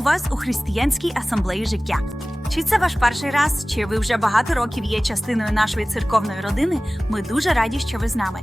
вас у християнській асамблеї життя. Чи це ваш перший раз, чи ви вже багато років є частиною нашої церковної родини? Ми дуже раді, що ви з нами.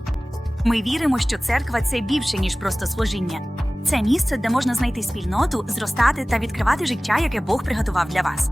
Ми віримо, що церква це більше ніж просто служіння. Це місце, де можна знайти спільноту, зростати та відкривати життя, яке Бог приготував для вас.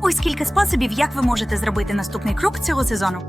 Ось кілька способів, як ви можете зробити наступний крок цього сезону.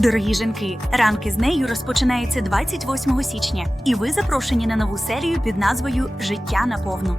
Дорогі жінки, ранки з нею розпочинаються 28 січня, і ви запрошені на нову серію під назвою Життя наповну.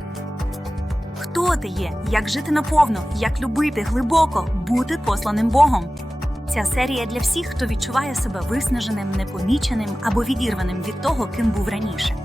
Хто ти є? Як жити наповну? Як любити глибоко, бути посланим Богом? Ця серія для всіх, хто відчуває себе виснаженим, непоміченим або відірваним від того, ким був раніше.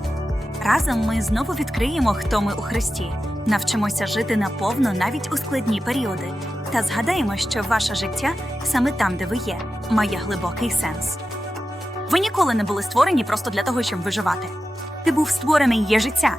Разом ми знову відкриємо, хто ми у Христі, навчимося жити наповну навіть у складні періоди, та згадаємо, що ваше життя саме там, де ви є, має глибокий сенс. Ви ніколи не були створені просто для того, щоб виживати. Ти був створений є життя.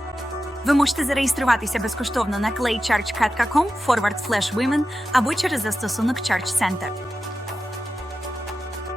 Ви можете зареєструватися безкоштовно на claychurchcat.com forward slash women або через застосунок Church Center.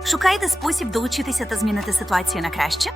Шукаєте спосіб долучитися та змінити ситуацію на краще?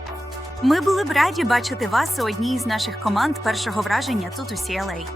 Ми були б раді бачити вас у одній з наших команд першого враження тут у CLA.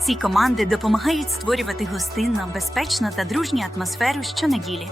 Ці команди допомагають створювати гостинну, безпечну та дружню атмосферу щонеділі.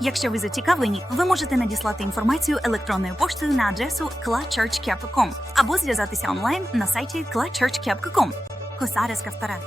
Якщо ви зацікавлені, ви можете надіслати інформацію електронною поштою на адресу clachurchcap.com або зв'язатися онлайн на сайті clachurchcap.com. Косареска вперед.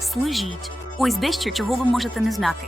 Служіть. Ось дещо, чого ви можете не знати.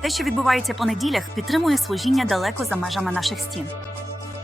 Те, що відбувається по неділях, підтримує служіння далеко за межами наших стін.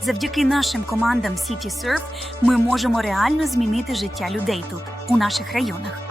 Завдяки нашим командам City Serve ми можемо реально змінити життя людей тут, у наших районах.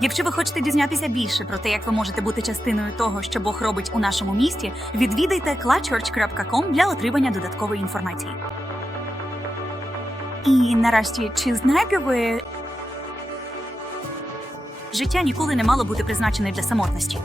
Якщо ви хочете дізнатися більше про те, як ви можете бути частиною того, що Бог робить у нашому місті, відвідайте clutchurch.com для отримання додаткової інформації. І нарешті, чи знаєте ви, життя ніколи не мало бути призначене для самотності.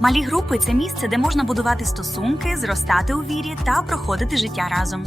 Малі групи це місце, де можна будувати стосунки, зростати у вірі та проходити життя разом.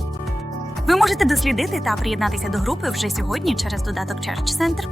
Ви можете дослідити та приєднатися до групи вже сьогодні через додаток Church Center.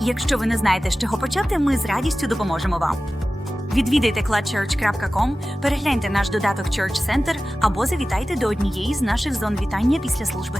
Якщо ви не знаєте, з чого почати, ми з радістю допоможемо вам. Відвідайте clutchurch.com, перегляньте наш додаток Church Center або завітайте до однієї з наших зон вітання після служби.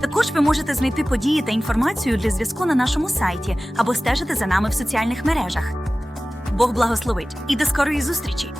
Також ви можете знайти події та інформацію для зв'язку на нашому сайті або стежити за нами в соціальних мережах. Бог благословить і до скорої зустрічі!